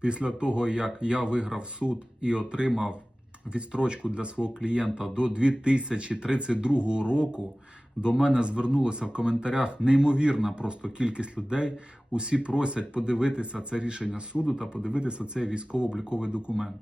Після того, як я виграв суд і отримав відстрочку для свого клієнта до 2032 року, до мене звернулося в коментарях неймовірна просто кількість людей. Усі просять подивитися це рішення суду та подивитися цей військово-обліковий документ.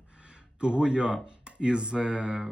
Того я із е,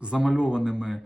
замальованими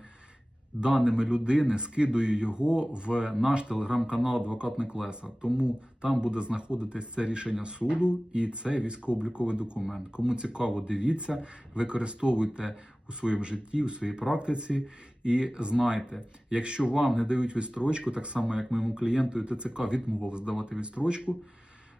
даними людини скидую його в наш телеграм-канал Адвокат Неклеса. Тому там буде знаходитись це рішення суду і цей військово-обліковий документ. Кому цікаво, дивіться, використовуйте у своєму житті, у своїй практиці. І знайте, якщо вам не дають відстрочку, так само як моєму клієнту і ТЦК відмовили здавати відстрочку,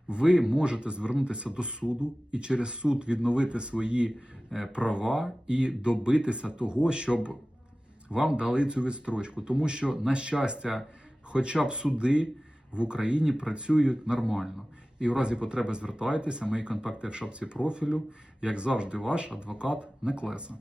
ви можете звернутися до суду і через суд відновити свої е, права і добитися того, щоб вам дали цю відстрочку. Тому що, на щастя, хоча б суди в Україні працюють нормально. І в разі потреби звертайтеся, мої контакти в шапці профілю. Як завжди, ваш адвокат Неклеса.